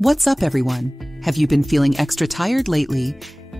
What's up, everyone? Have you been feeling extra tired lately?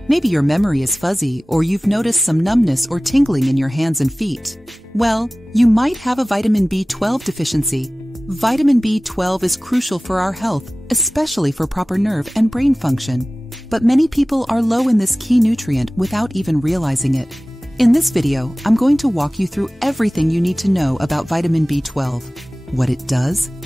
Maybe your memory is fuzzy or you've noticed some numbness or tingling in your hands and feet. Well, you might have a vitamin B12 deficiency. Vitamin B12 is crucial for our health, especially for proper nerve and brain function. But many people are low in this key nutrient without even realizing it. In this video, I'm going to walk you through everything you need to know about vitamin B12, what it does,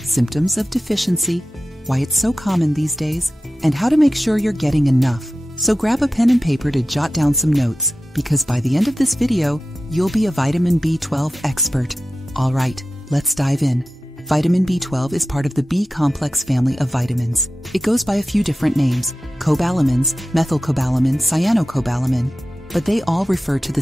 symptoms of deficiency, why it's so common these days, and how to make sure you're getting enough. So grab a pen and paper to jot down some notes, because by the end of this video, you'll be a vitamin B12 expert. All right, let's dive in. Vitamin B12 is part of the B complex family of vitamins. It goes by a few different names cobalamins, methylcobalamin, cyanocobalamin, but they all refer to the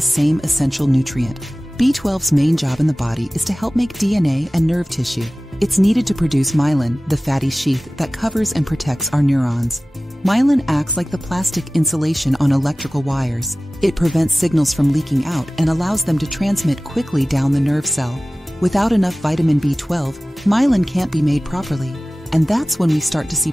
same essential nutrient. B12's main job in the body is to help make DNA and nerve tissue. It's needed to produce myelin, the fatty sheath that covers and protects our neurons. Myelin acts like the plastic insulation on electrical wires. It prevents signals from leaking out and allows them to transmit quickly down the nerve cell. Without enough vitamin B12, myelin can't be made properly, and that's when we start to see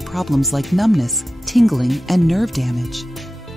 problems like numbness, tingling, and nerve damage.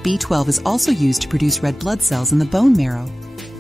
B12 is also used to produce red blood cells in the bone marrow.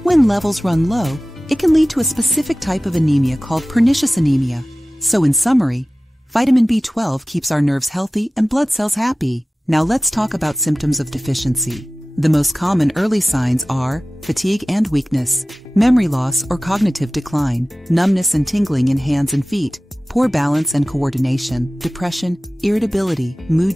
When levels run low, it can lead to a specific type of anemia called pernicious anemia, so, in summary, vitamin B12 keeps our nerves healthy and blood cells happy. Now, let's talk about symptoms of deficiency. The most common early signs are fatigue and weakness, memory loss or cognitive decline, numbness and tingling in hands and feet, poor balance and coordination, depression, irritability, mood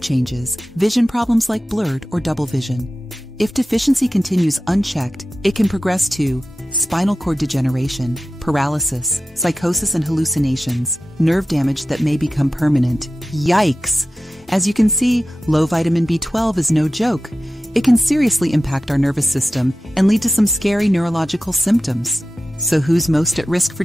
changes, vision problems like blurred or double vision. If deficiency continues unchecked, it can progress to spinal cord degeneration, paralysis, psychosis and hallucinations, nerve damage that may become permanent. Yikes! As you can see, low vitamin B12 is no joke. It can seriously impact our nervous system and lead to some scary neurological symptoms. So who's most at risk for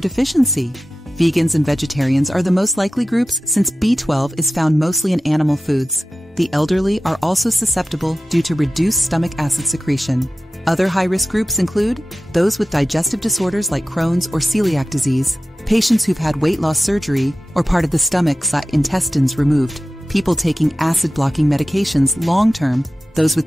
deficiency? Vegans and vegetarians are the most likely groups since B12 is found mostly in animal foods. The elderly are also susceptible due to reduced stomach acid secretion. Other high risk groups include those with digestive disorders like Crohn's or celiac disease, patients who've had weight loss surgery or part of the stomach's intestines removed, people taking acid blocking medications long term, those with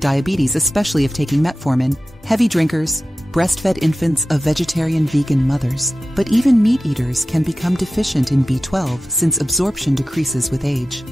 diabetes, especially if taking metformin, heavy drinkers, breastfed infants of vegetarian vegan mothers. But even meat eaters can become deficient in B12 since absorption decreases with age.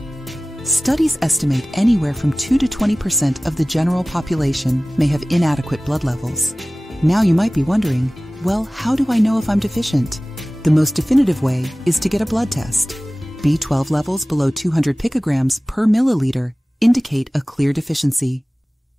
Studies estimate anywhere from 2 to 20% of the general population may have inadequate blood levels. Now you might be wondering, well, how do I know if I'm deficient? The most definitive way is to get a blood test. B12 levels below 200 picograms per milliliter indicate a clear deficiency.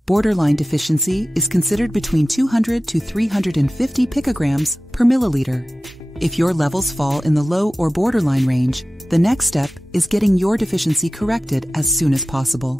Borderline deficiency is considered between 200 to 350 picograms per milliliter. If your levels fall in the low or borderline range, the next step is getting your deficiency corrected as soon as possible.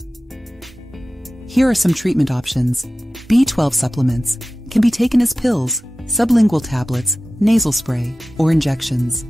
Here are some treatment options. B12 supplements can be taken as pills, sublingual tablets, nasal spray, or injections.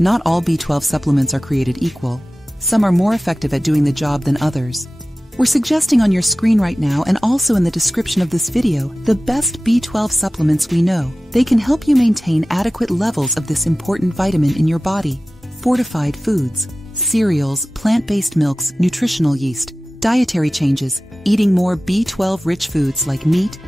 Not all B12 supplements are created equal. Some are more effective at doing the job than others. We're suggesting on your screen right now and also in the description of this video the best B12 supplements we know. They can help you maintain adequate levels of this important vitamin in your body fortified foods, cereals, plant based milks, nutritional yeast, dietary changes, eating more B12 rich foods like meat,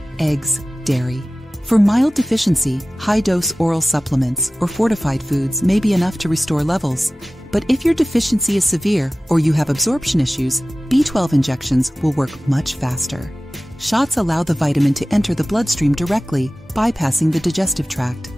eggs, dairy. For mild deficiency, high dose oral supplements or fortified foods may be enough to restore levels. But if your deficiency is severe or you have absorption issues, B12 injections will work much faster. Shots allow the vitamin to enter the bloodstream directly, bypassing the digestive tract.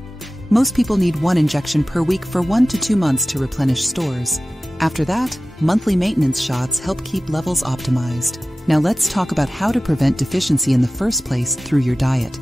Most people need one injection per week for one to two months to replenish stores. After that, monthly maintenance shots help keep levels optimized. Now let's talk about how to prevent deficiency in the first place through your diet.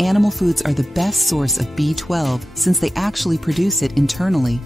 Animal foods are the best source of B12 since they actually produce it internally.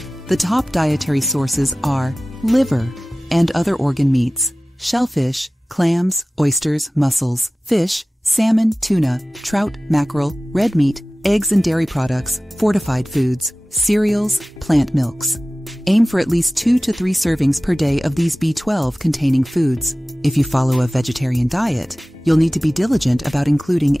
The top dietary sources are liver and other organ meats, shellfish, clams, oysters, mussels, fish, salmon, tuna, trout, mackerel, red meat, eggs and dairy products, fortified foods, cereals, plant milks. Aim for at least two to three servings per day of these B12 containing foods. If you follow a vegetarian diet, you'll need to be diligent about including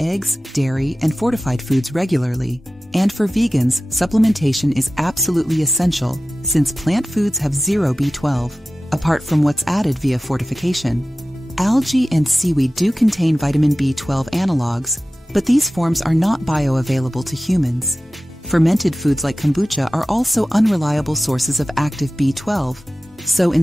eggs, dairy, and fortified foods regularly. And for vegans, supplementation is absolutely essential since plant foods have zero B12. apart from what's added via fortification. Algae and seaweed do contain vitamin B12 analogs, but these forms are not bioavailable to humans. Fermented foods like kombucha are also unreliable sources of active B12. So, in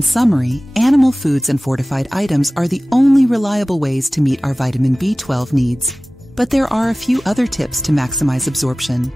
summary, animal foods and fortified items are the only reliable ways to meet our vitamin B12 needs. But there are a few other tips to maximize absorption.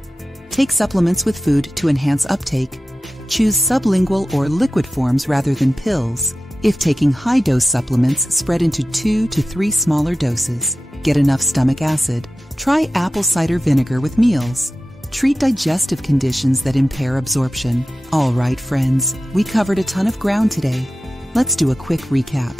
Take supplements with food to enhance uptake. Choose sublingual or liquid forms rather than pills. If taking high dose supplements, spread into two to three smaller doses. Get enough stomach acid. Try apple cider vinegar with meals. Treat digestive conditions that impair absorption. All right, friends, we covered a ton of ground today. Let's do a quick recap.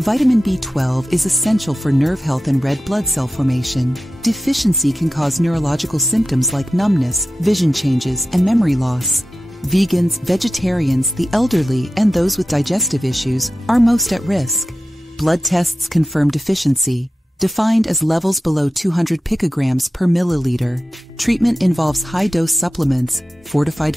Vitamin B12 is essential for nerve health and red blood cell formation. Deficiency can cause neurological symptoms like numbness, vision changes, and memory loss. Vegans, vegetarians, the elderly, and those with digestive issues are most at risk. Blood tests confirm deficiency, defined as levels below 200 picograms per milliliter. Treatment involves high-dose supplements, fortified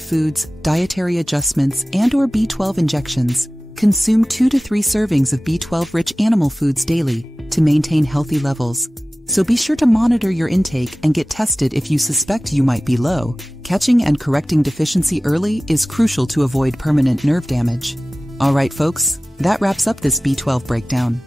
foods, dietary adjustments, and or B12 injections. Consume 2 to 3 servings of B12-rich animal foods daily to maintain healthy levels. So be sure to monitor your intake and get tested if you suspect you might be low. Catching and correcting deficiency early is crucial to avoid permanent nerve damage. All right, folks, that wraps up this B12 breakdown.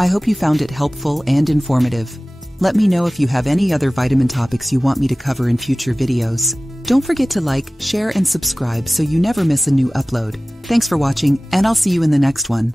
I hope you found it helpful and informative. Let me know if you have any other vitamin topics you want me to cover in future videos. Don't forget to like, share, and subscribe so you never miss a new upload. Thanks for watching, and I'll see you in the next one.